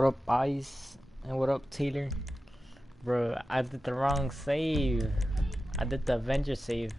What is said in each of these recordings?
What up, Ice? And what up, Taylor? Bro, I did the wrong save. I did the Avenger save.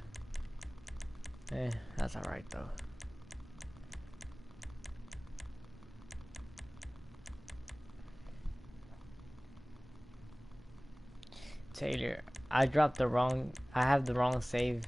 Eh, that's alright though. Taylor, I dropped the wrong, I have the wrong save.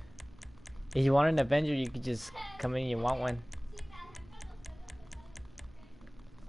If you want an Avenger, you could just come in and you want one.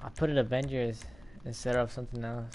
I put it Avengers instead of something else.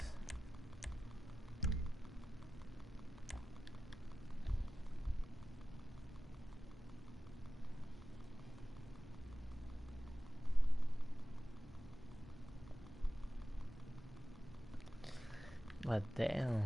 But damn.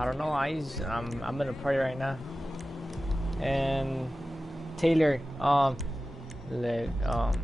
I don't know, Ice. I'm I'm in a party right now. And Taylor, um, like um,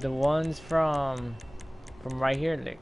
the ones from from right here, like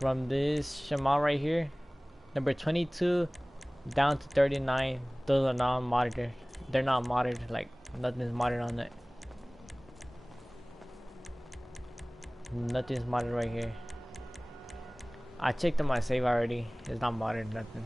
from this Shema right here, number 22 down to 39. Those are not modded. They're not modded. Like nothing's modded on it. Nothing's modded right here. I checked on my save already. It's not modded, nothing.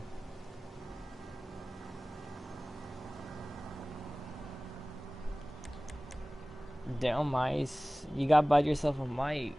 Damn, mice. You gotta buy yourself a mic.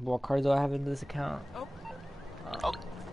What cards do I have in this account? Oh,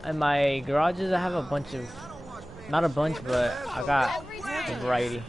in my garages, I have a bunch of, not a bunch, but I got a variety.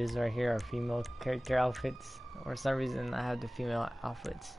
These right here are female character outfits. For some reason, I have the female outfits.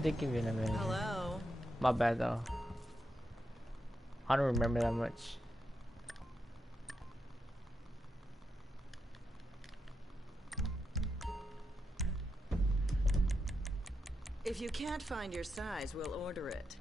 Oh yeah, they give you an amazing. Hello. My bad though. I don't remember that much. If you can't find your size, we'll order it.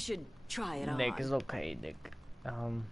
Should try it Nick on. is okay, Nick. Um,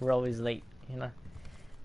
we're always late, you know.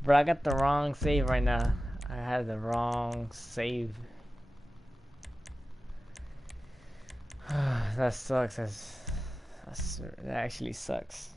But I got the wrong save right now. I had the wrong save. that sucks. That's, that's that actually sucks.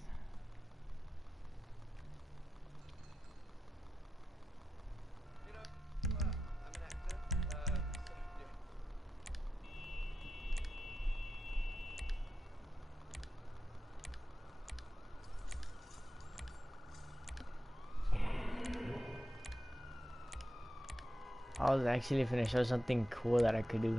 I was actually finna show something cool that I could do.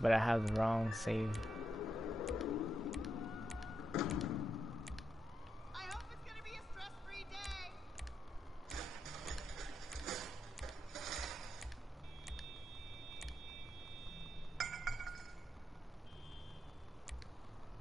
But I have the wrong save.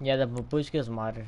Yeah, the poptooski is smarter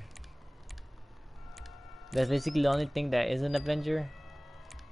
That's basically the only thing that is an Avenger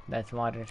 that's smarter.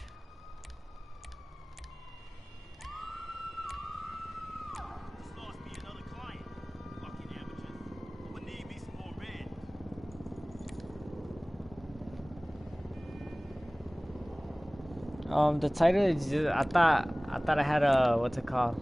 Um, the title is just, I thought I thought I had a what's it called?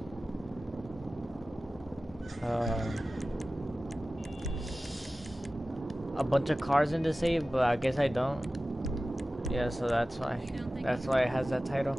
Uh, a bunch of cars in the save, but I guess I don't. Yeah, so that's why. You don't think That's why it has that title.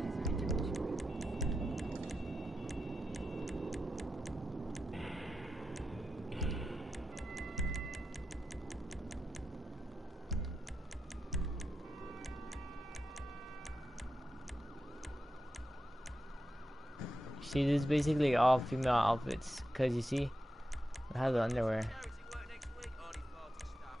See, this is basically all female outfits, cause you see, it has the underwear. Charity work next week? Oh, these faulty stuff.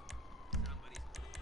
Somebody's gonna do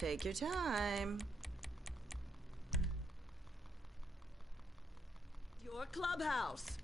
it. Take your time. Your clubhouse.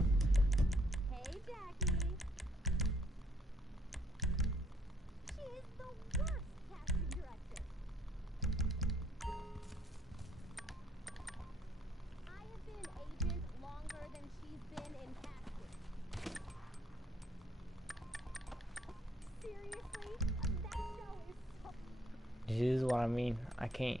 Can't,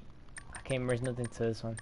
I can't merge nothing to this one.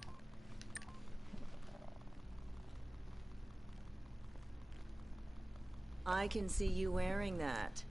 I can see you wearing that.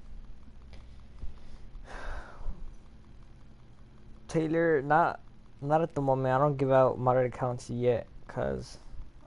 Taylor, not, not at the moment. I don't give out modded accounts yet, cause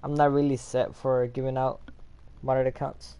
I'm not really set for giving out modded accounts.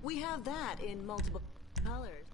We have that in multiple colors.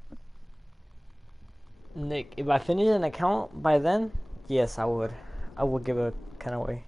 Nick, if I finish an account by then, yes, I would. I would give a kind of away.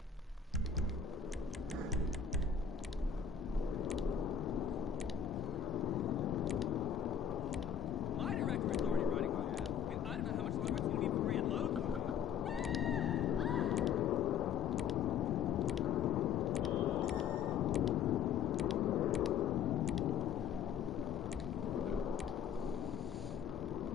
My director is already running my app. I mean, I don't know how much longer it's gonna be before we unload.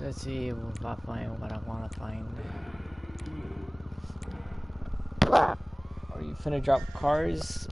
Let's see if I find what I want to find. Finna drop cars?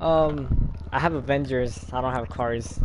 Um, I have Avengers. I don't have cars.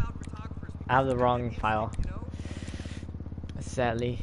I have the wrong file. Sadly.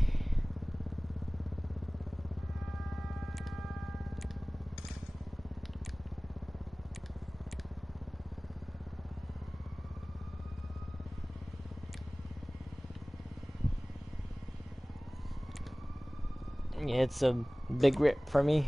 Yeah, it's a big rip for me.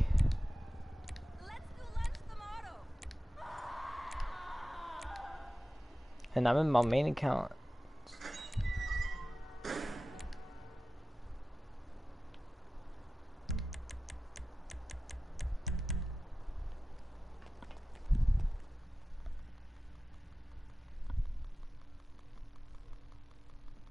And I'm in my main account.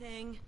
Thing.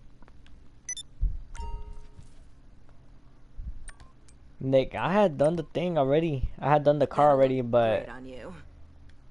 Nick, I had done the thing already. I had done the car already, but Great on you.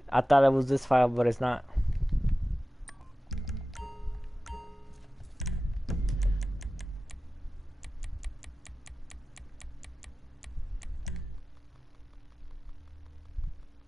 I thought it was this file, but it's not.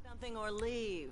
Something or leave.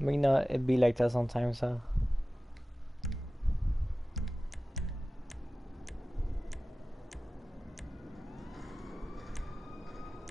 We know it'd be like that sometimes, huh?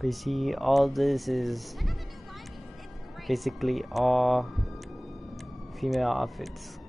You see, all this is basically all female outfits.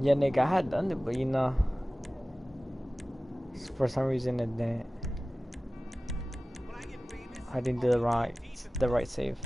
Yeah, nigga, I had done it, but you know, for some reason it didn't. I didn't do the right, the right save.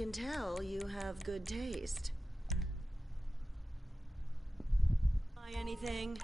Can tell you have good taste. Buy anything?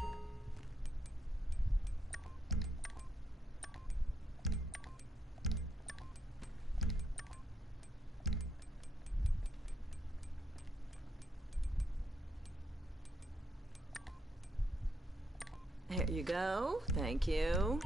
Here you go. Thank you.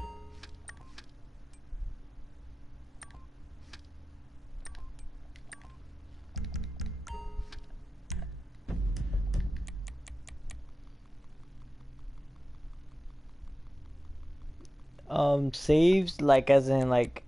Um, saves like as in like,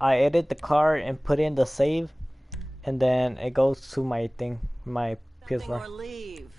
I edit the car and put in the save, and then it goes to my thing, my Something PS4. leave.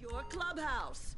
Your clubhouse.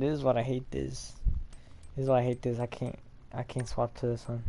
This is what I hate. This, this is why I hate this. I can't, I can't swap to this one.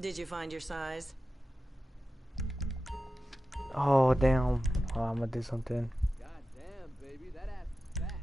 Did you find your size? Oh damn! Oh, I'm gonna do something. God damn, baby, that ass is fat.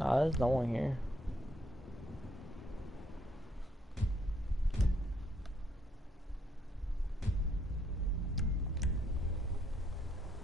There's no one here.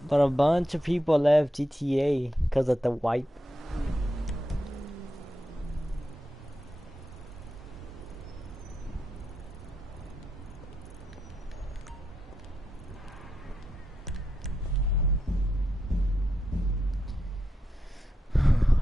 But a bunch of people left GTA because of the wipe.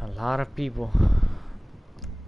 A lot of people.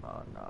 Oh no.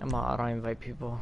I'm gonna auto invite people.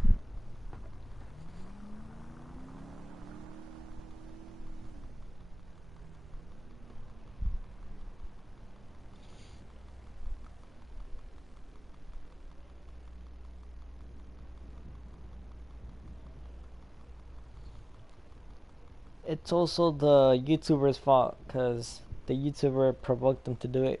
It's also the YouTuber's fault because the YouTuber provoked them to do it.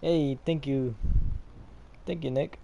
Hey, thank you. Thank you, Nick.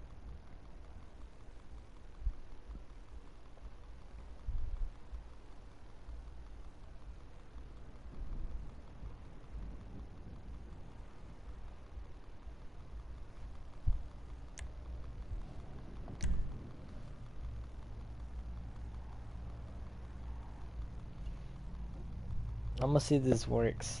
I'm gonna see if this works.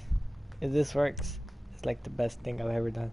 If this works, it's like the best thing I've ever done.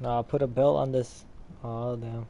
No, I'll put a belt on this. Oh, damn.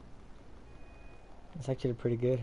It's actually pretty good.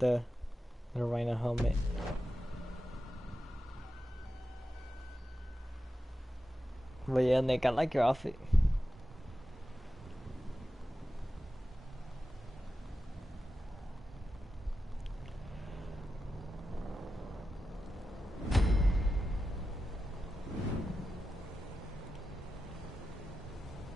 with the Rhino helmet. But yeah, Nick, I like your outfit.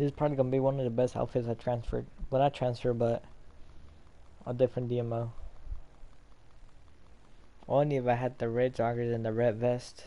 This is probably gonna be one of the best outfits I transferred. Well, not transfer, but a different DMO. Only if I had the red joggers and the red vest.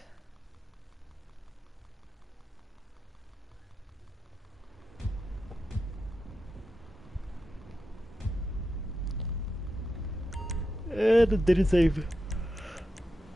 Eh, and it didn't save.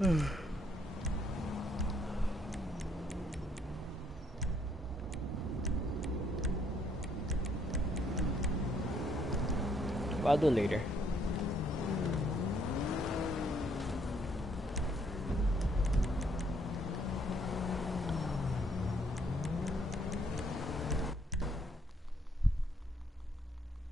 I'll do later.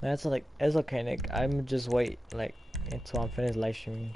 That's like it's okay, Nick. I'm just wait like until I'm finished live streaming.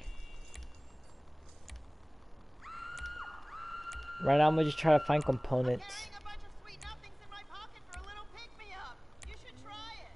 Right now, I'm gonna just try to find components. Carrying a bunch of sweet nothings in my pocket for a little pick-me-up. You should try it.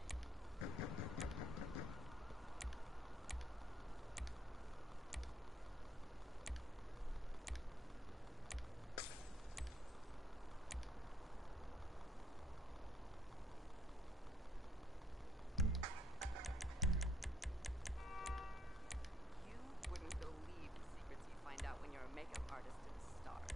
You wouldn't believe the secrets you find out when you're a makeup artist to the stars.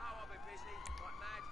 Oh, I've been busy, like mad.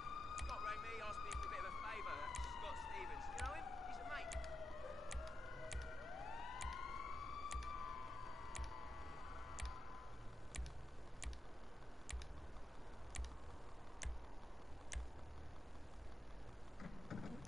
Scott rang me, asked me for a bit of a favour. That's Scott Stevens. You know him? He's a mate.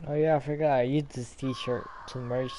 Oh yeah, I forgot. I used this T-shirt to merge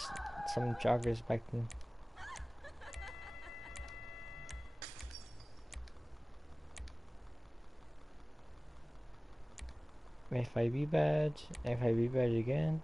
some joggers back then. FIB badge, FIB badge again.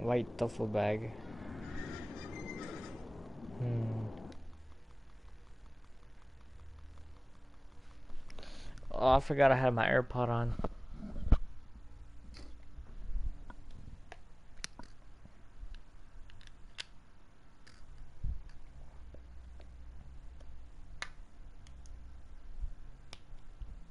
White duffel bag. Oh, I forgot I had my AirPod on.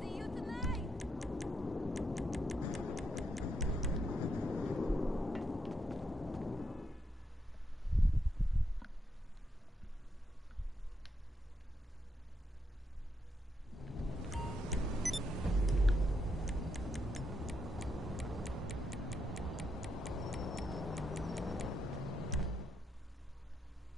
See you tonight.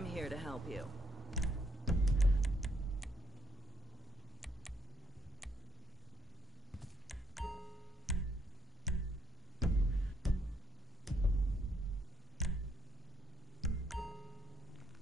Here to help you.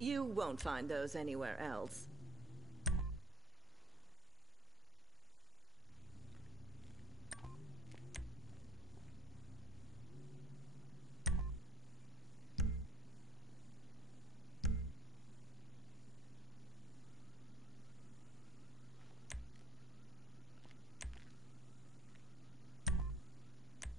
You won't find those anywhere else.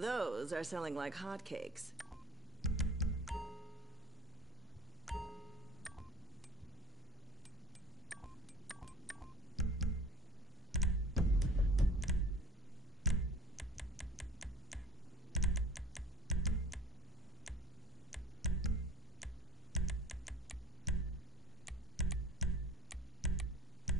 Those are selling like hotcakes.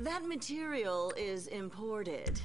That material is imported.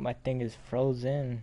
My thing is frozen.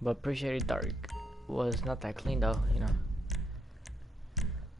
But appreciate it dark was not that clean though, you know.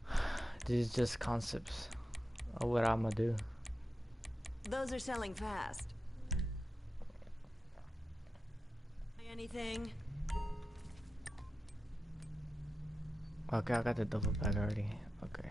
This is just concepts of what I'ma do. Those are selling fast. Anything? Okay, I got the double bag already. Okay.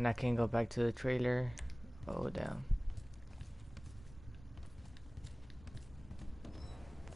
And I can go back to the trailer. Oh damn.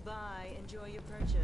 Bye. Enjoy your purchase.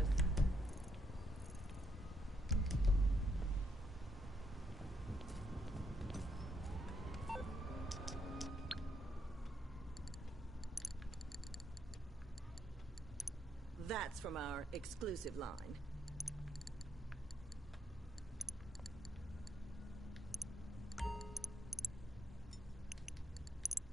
That's from our exclusive line.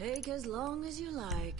Take as long as you like.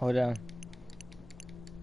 Hold on.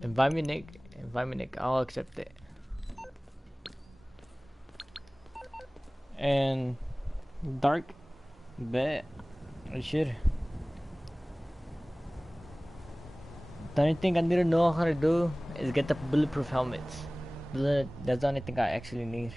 Invite me, Nick. Invite me, Nick. I'll accept it. And dark, bet I should. The only thing I need to know how to do is get the bulletproof helmets. That's the only thing I actually need.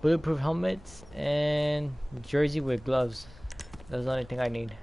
Bulletproof helmets and jersey with gloves. That's the only thing I need.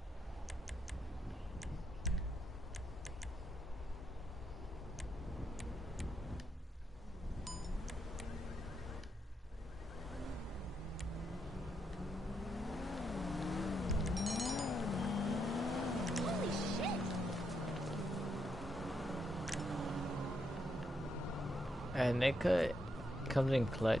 Clutch.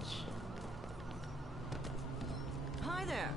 Hi there.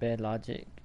Bad logic.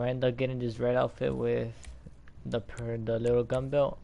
Might end up getting this red outfit with the per the little gun belt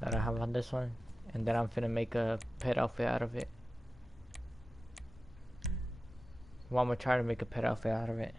that I have on this one, and then I'm finna make a pet outfit out of it. Well, I'm gonna try to make a pet outfit out of it.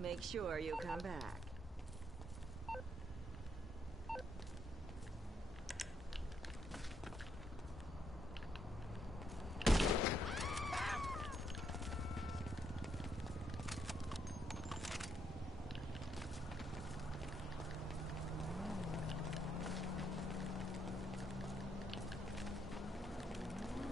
Make sure you come back.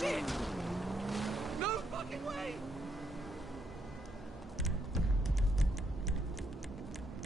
Shit! No fucking way!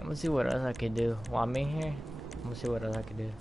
I'm gonna see what else I can do while I'm in here. I'm gonna see what else I can do.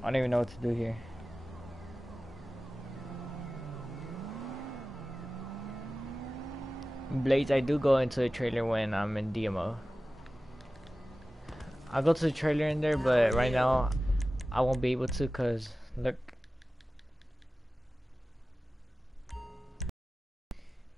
I don't even know what to do here. Blades, I do go into the trailer when I'm in DMO. I'll go to the trailer in there, but right now I won't be able to because look.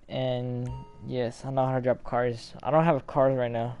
And yes, I know how to drop cars. I don't have cars right now.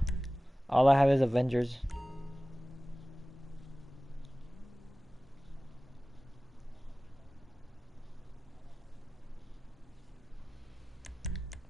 All I have is Avengers.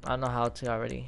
I know how to already.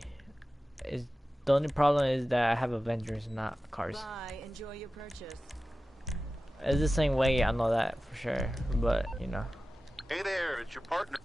Is the only problem is that I have Avengers, not cars. Bye. Enjoy your purchase. It's the same way, I know that for sure. But you know, Hey there, it's your partner.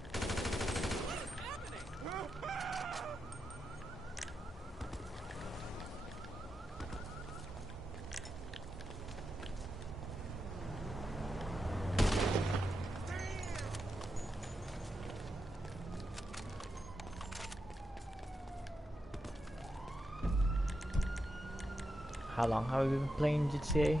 how we been playing GTA?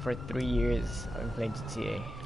For three years, I've been playing GTA.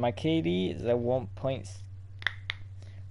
My KD is at one point,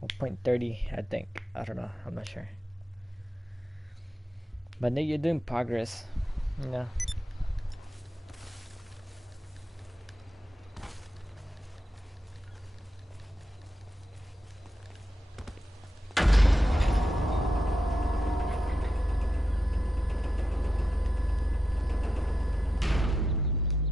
one point thirty, I think. I don't know. I'm not sure. But Nick, you're doing progress. Know.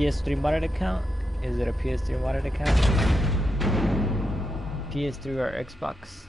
PS3 modded account? Is it a PS3 modded account? PS3 or Xbox?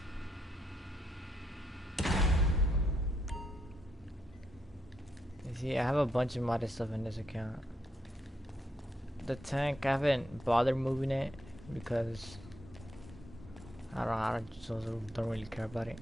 You see, I have a bunch of modded stuff in this account. The tank, I haven't bothered moving it because I don't, I don't, don't really care about it.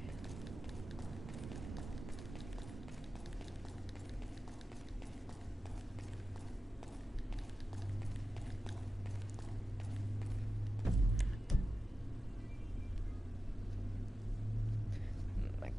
My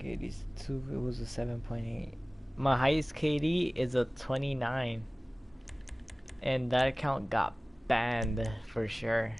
It was a 7.8. My highest KD is a 29. And that account got banned for sure.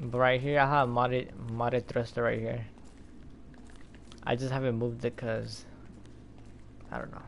But right here, I have modded modded thruster right here. I just haven't moved it cause I don't know.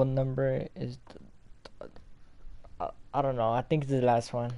What number is? th- I, uh, I don't know. I think it's the last one.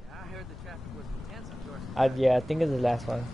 Yeah, I heard the traffic was intense on. I, uh, yeah, I think it's the last one.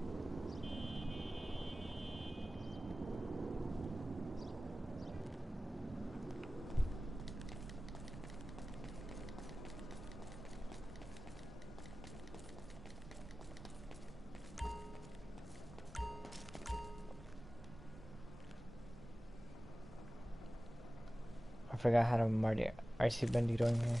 I had a Marty RC Bandito in here.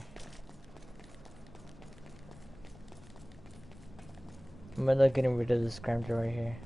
I'm gonna getting rid of the scrambler right here.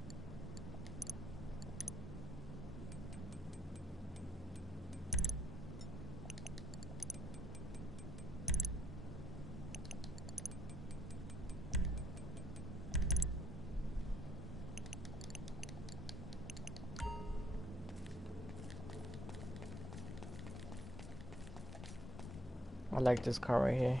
I like this car right here.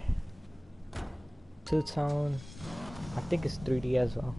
Two tone. I think it's 3D as well.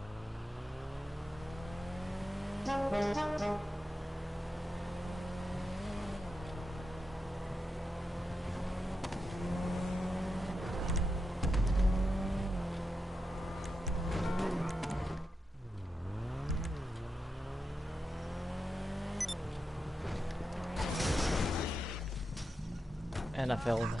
And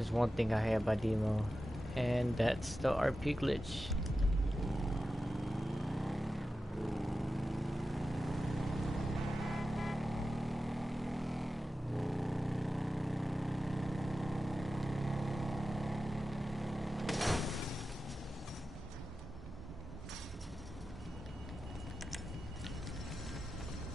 There's one thing I hate about demo, and that's the RP glitch.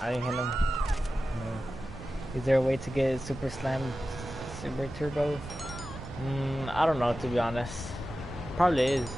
I didn't hit him. No. Is there a way to get Super Slam Super Turbo? Mm, I don't know to be honest. Probably is.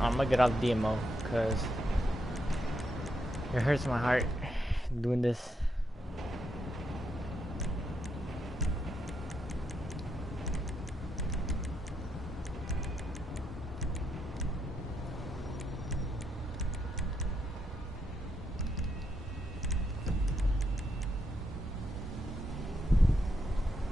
I'm gonna get off DMO because it hurts my heart doing this.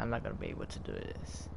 I'm not gonna be able to do this.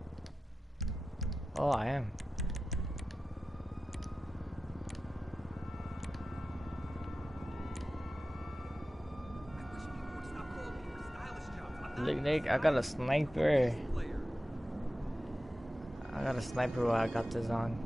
Oh, I am. Look, Nick, I got a sniper. I got a sniper while I got this on.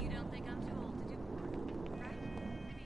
You don't think I'm too old to do porn, right? I mean,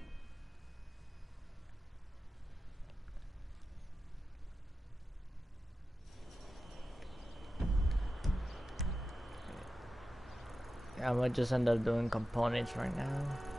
I'm gonna just end up doing components right now.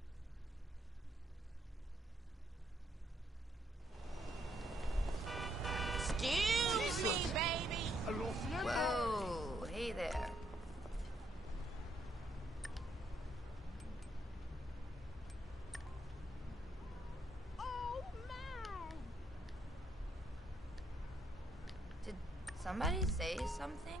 Somebody say something?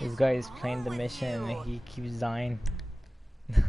This guy is playing the mission you? and he keeps dying. I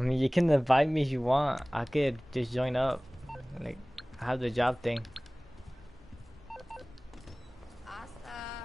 mean, you can invite me if you want. I could just join up. Like, I have the job thing. Asta.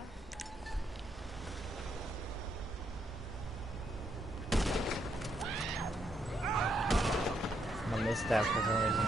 I missed that for some reason.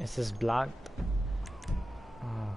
Is this blocked? Oh.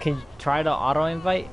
Can you try to auto invite?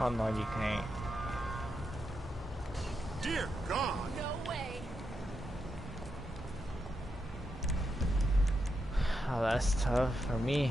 Oh no, you can't. Dear God! No way. Oh, that's tough for me. You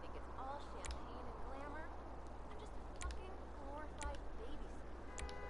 think it's all champagne and glamour? I'm just a fucking glorified babysitter.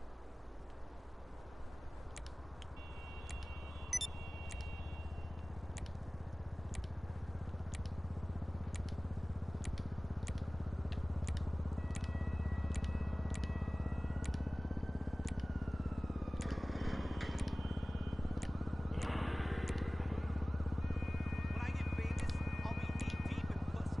When I get famous, I'll be knee deep in pussy.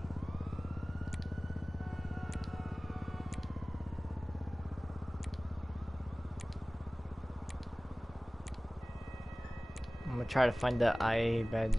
I'm gonna try to find the IA badge.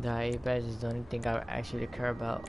The IA badge is the only thing I actually care about.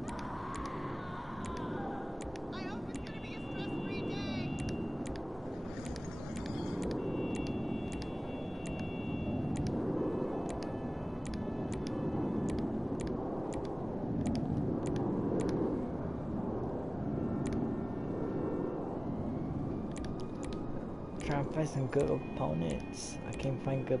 find some good opponents. I can't find good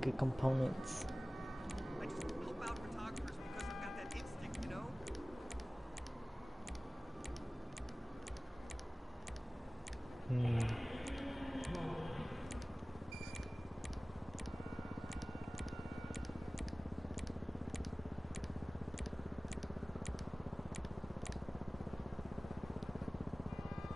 good components.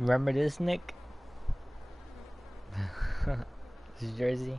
Remember this, Nick? this Jersey.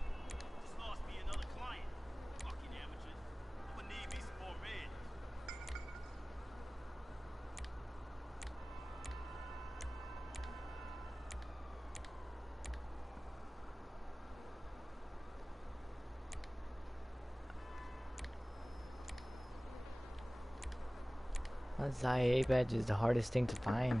ZIA badge is the hardest thing to find.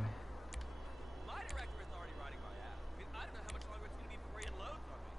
My director is already riding my ass. I mean, I don't know how much longer it's gonna be before he unloads on me.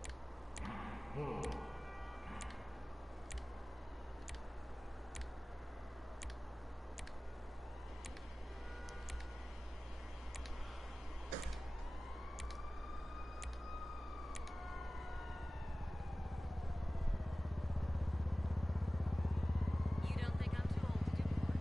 You don't think I'm too old to do porn,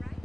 right?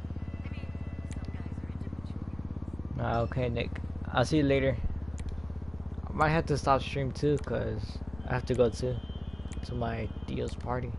I mean, some guys are into mature girls. Ah, okay, Nick. I'll see you later. I might have to stop stream too, cause I have to go too to my Dio's party.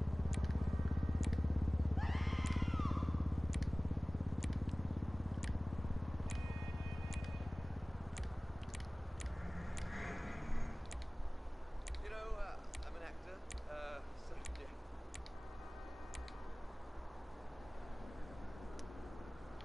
You know, uh, I'm an actor. Uh, so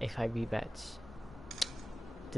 yeah. FIB badge.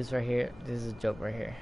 This right here, this is a joke right here.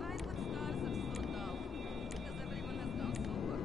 Vinewood stars are so dull because everyone has gone sober.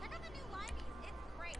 Check out the new Limeys. It's great.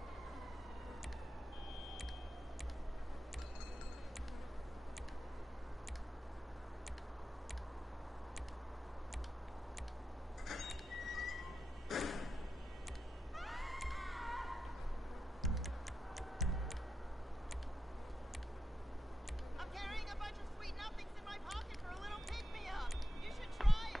I'm carrying a bunch of sweet nothings in my pocket for a little pick me up. You should try it.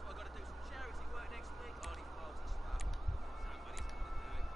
So I gotta do some charity work next week. All these party stuff. Somebody's gotta do it.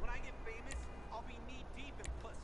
When I get famous, I'll be knee deep in pussy.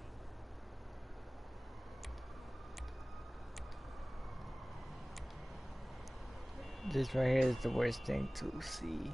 This right here is the worst thing to see.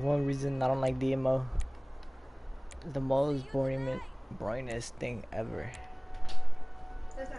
One reason I don't like DMO. The most boring, boringest thing ever. Just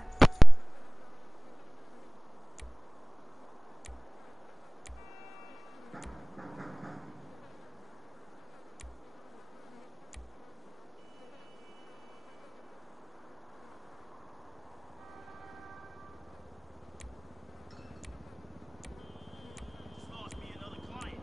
lost me another client.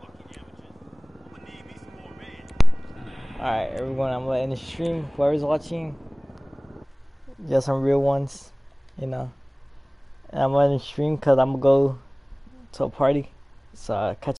Fucking amateurs. I'm gonna need me some more red. Alright, gonna end the stream. Whoever's watching, just some real ones, you know. And I'm gonna stream because I'm gonna go to a party. So, catch